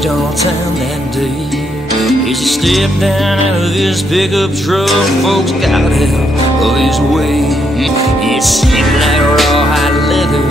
downtown that day. As he stepped down out of his pickup truck, folks got out of his way. It seemed like rawhide leather,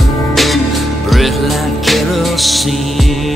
breath like kerosene.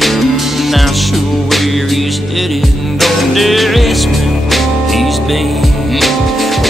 Not sure where he's headed, don't dare ask me. He's been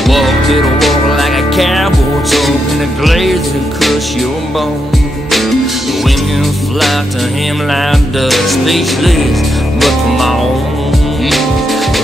walked it walk like a cowboy, talking the glare that cuts your bones. The women flock to him like dust, speechless, but from all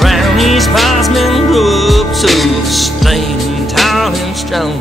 Around these parts men grew up tough, standing tall and strong.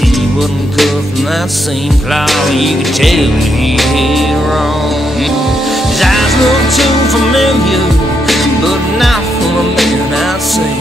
He wasn't cut from that same cloth, you could tell he had wrong. His eyes looked too familiar, but not from a man I'd seen.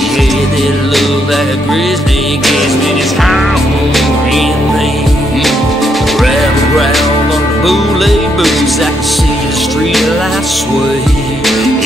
He had that look like a grizzly gasping his home boule boots, I could see the street lights sway.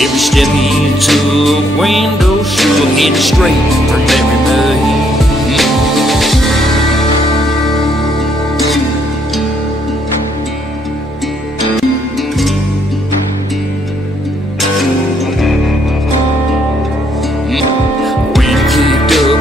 Every step he took, window shook, heading straight for Mary hmm.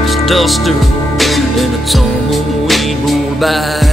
his duster, and a tumbleweed rolled by.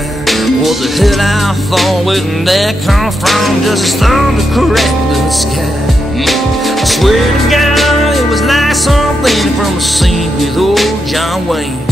What the hell I thought, where did that come from? Just as thunder cracked the sky. I swear to God, it was like something from a scene with old John Wayne.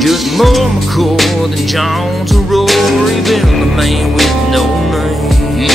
Just more McCoy than John Thoreau, even the man with no name.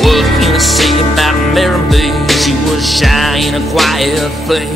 What can I say about Mary May? She was shy and a quiet thing.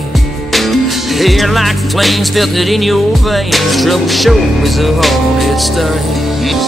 Hair like flames, felt it in your veins. Trouble showed show is a haunted stain.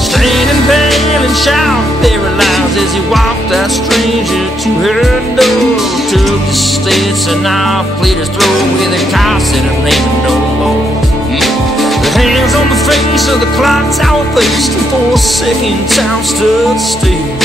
Standing pale and shout, paralyzed as he walked that stranger to her door. Took the and off, cleared his throat with a car, said her name no more. The hands on the face of the clock tower faced, and for a second time stood still.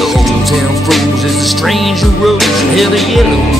The whole town froze as the stranger rose and held a yellow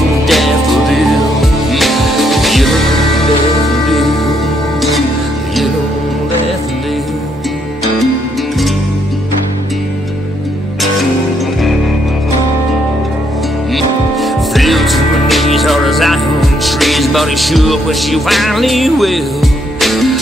as iron trees, body shook, but she finally will.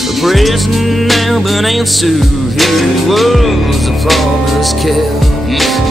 The prison now, but answer here he was a farmer's cow.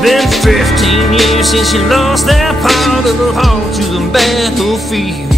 Been 15 years since she lost that part of her heart to the battlefield.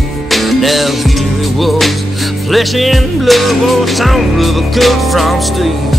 Now here it was, flesh and blood was torn rubber cut from steel.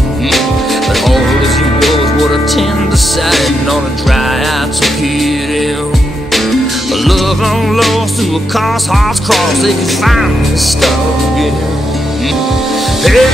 But hard as he was, what a tender sight, on a dry eye in. A love long lost to a cause heart's cross, they could finally start again. Her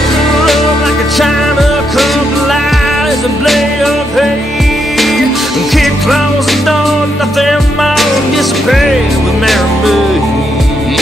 up like a china cup, light as a blade of hay. And kick close the door, them all disappear with Mary May.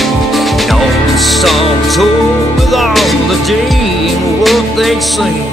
And all the song told with all the day and what they sing.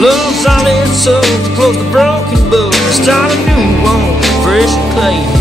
Love's all it took to close the broken book start a new one, fresh and clean.